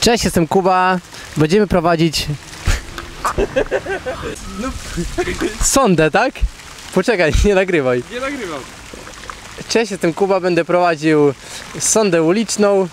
Cześć, jestem Kuba. Będziemy prowadzić. Sondę, tak? Poczekaj, nie nagrywaj. Nie nagrywam. Cześć, jestem Kuba. Będę prowadził sondę uliczną.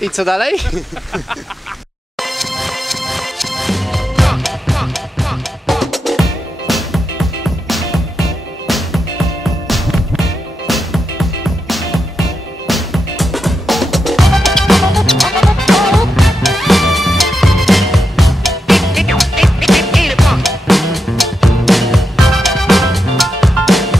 I co dalej?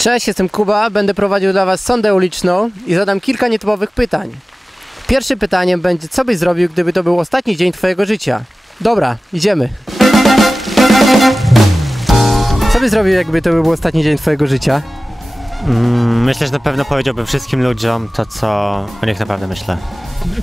Cześć, jestem Kuba. Będę prowadził dla Was sondę uliczną i zadam kilka nietypowych pytań. Pierwsze pytanie będzie, co byś zrobił, gdyby to był ostatni dzień Twojego życia? Dobra, idziemy. Co byś zrobił, jakby to był ostatni dzień Twojego życia? Mm, Myślę, że na pewno powiedziałbym wszystkim ludziom to, co o nich naprawdę myślę.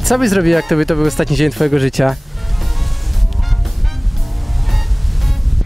Co byś zrobił, jak to by to był ostatni dzień Twojego życia?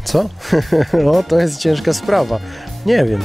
Co? o, to jest ciężka sprawa. Nie wiem.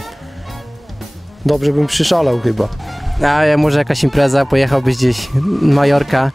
Dobrze bym przyszalał chyba. A ja może jakaś impreza, pojechałbyś gdzieś, Majorka.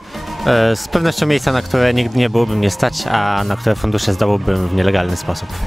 E, Z pewnością miejsca, na które nigdy nie byłoby mnie stać, a na które fundusze zdobyłbym w nielegalny sposób.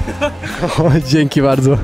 O, dzięki bardzo.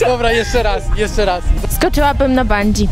Dobra, jeszcze raz, jeszcze raz. Skoczyłabym na bungee.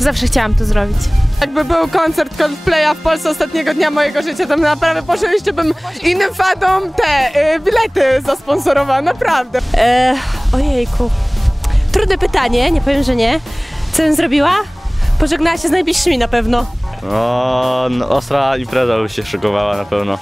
Zawsze chciałam to zrobić. Jakby był koncert Coldplaya w Polsce ostatniego dnia mojego życia, to naprawdę poszedliście bym innym fadom te y, bilety zasponsorowała, naprawdę. E, ojejku. Trudne pytanie, nie powiem, że nie. Co bym zrobiła? Pożegnała się z najbliższymi na pewno. O, no, ostra impreza już się szykowała na pewno.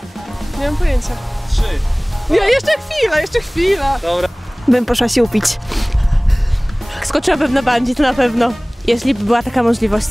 Nie mam pojęcia. Trzy. Nie, jeszcze chwila, jeszcze chwila. Bym poszła się upić. Skoczyłabym na to na pewno. Jeśli by była taka możliwość.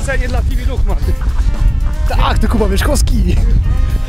Poświęcenie dla TV Luchman. Tak, to Kuba Mieszkowski.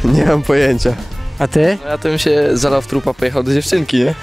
Nie mam pojęcia. A ty? No ja to bym się zalał w trupa, pojechał do dziewczynki, nie?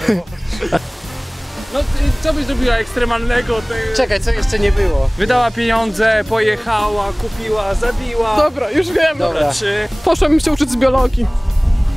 No co byś zrobiła ekstremalnego? Ty... Czekaj, co jeszcze nie było? Wydała pieniądze, pojechała, kupiła, zabiła. Dobra, już wiem. Dobra. Czy Poszłabym się uczyć z biologii.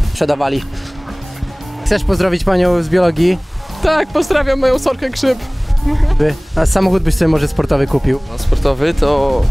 Sprzedawali. Chcesz pozdrowić panią z biologii? Tak, pozdrawiam moją sorkę Krzyp. A samochód byś sobie może sportowy kupił? No sportowy to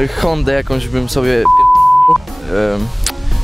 e, Hondę jakąś bym sobie em,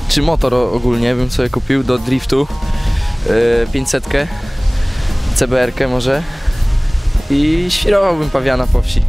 czy motor ogólnie bym sobie kupił do driftu. E, 500, CBR-kę może i świrowałbym pawiana po wsi.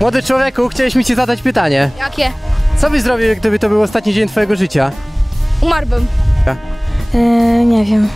Młody człowieku, chcieliśmy ci zadać pytanie. Jakie? Co byś zrobił, gdyby to był ostatni dzień twojego życia? Umarłbym. E, nie wiem.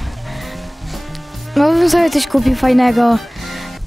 No bym sobie coś kupił fajnego.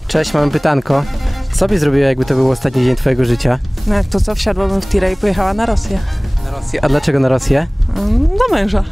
Cześć, mamy pytanko. Co byś zrobił, jakby to był ostatni dzień twojego życia? No jak to co, wsiadłabym w tirę i pojechała na Rosję. Na Rosję. A dlaczego na Rosję? Do męża.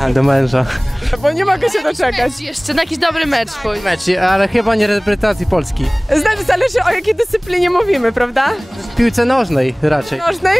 A, do męża. Bo nie mogę się doczekać. Jeszcze na jakiś dobry mecz pójdź. Mecz, ale chyba nie reprezentacji Polski. Znaczy, zależy o jakiej dyscyplinie mówimy, prawda? W piłce nożnej raczej. Nożnej?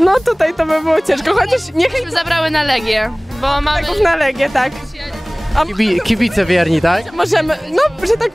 No tutaj to by było ciężko, chociaż niech Zabrały na Legię, bo mamy... Legiów na Legię, tak. Kibi, kibice wierni, tak? możemy, no, że tak...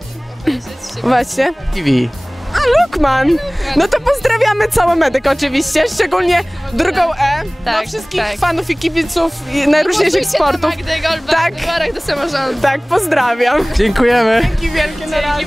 Właśnie. Kiwi. Lukman! No to pozdrawiamy całą medyk oczywiście, szczególnie drugą E, Tak, no wszystkich tak. fanów i kibiców i najróżniejszych sportów. Magdy Goldberg, Tak. wyborach do samorządu. Tak, pozdrawiam. Dziękujemy. Dzięki wielkie na razie.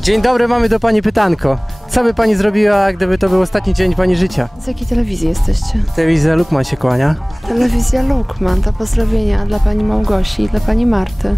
Dzień dobry, mamy do pani pytanko. Co by pani zrobiła, gdyby to był ostatni dzień pani życia? Z jakiej telewizji jesteście? Telewizja Lukman się kłania. Telewizja Lukman, to pozdrowienia dla pani Małgosi i dla pani Marty.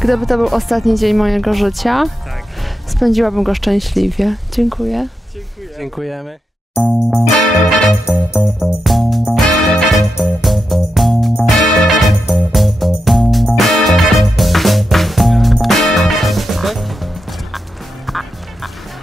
Gdyby to był ostatni dzień mojego życia, spędziłabym go szczęśliwie. Dziękuję. Dziękujemy.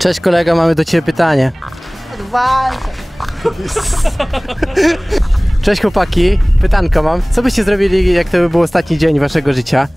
Cześć kolega, mamy do Ciebie pytanie. Cześć chłopaki, pytanko mam. Co byście zrobili, jak to by był ostatni dzień Waszego życia?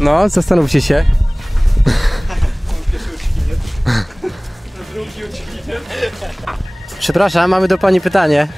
No, zastanówcie się. Przepraszam, mamy do Pani pytanie.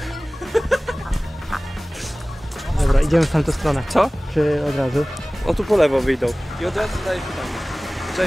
Dobra, idziemy w tamtą stronę. Co? Czy od razu? O tu po lewo wyjdą. I od razu daję pytanie.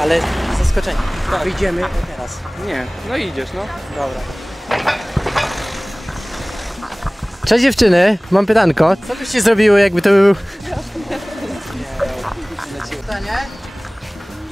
Ale zaskoczenie. Tak. Wyjdziemy teraz. Nie, no idziesz, no. Dobra. Cześć dziewczyny, mam pytanko. Co byście zrobiły, jakby to był...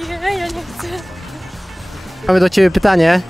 Nie, ja nie chcę. Mamy do ciebie pytanie.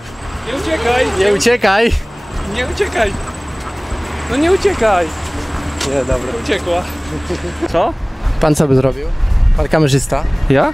Nie uciekaj! Nie uciekaj! Nie uciekaj! No nie uciekaj! Nie, dobra. Uciekła. Co? Pan co by zrobił? Pan kamerzysta? Ja?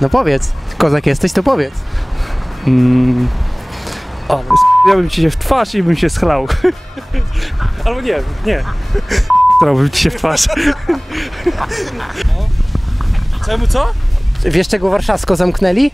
No powiedz. Kozak jesteś, to powiedz. Mm. O, ja bym ci się w twarz i bym się schlał. Albo nie, nie. Strałbym ci się w twarz. Czemu co? Wiesz czego Warszawsko zamknęli?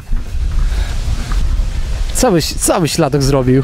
Co byś, co byś Ladok zrobił?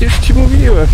Już ci mówiłem.